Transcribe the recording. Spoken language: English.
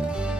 Bye.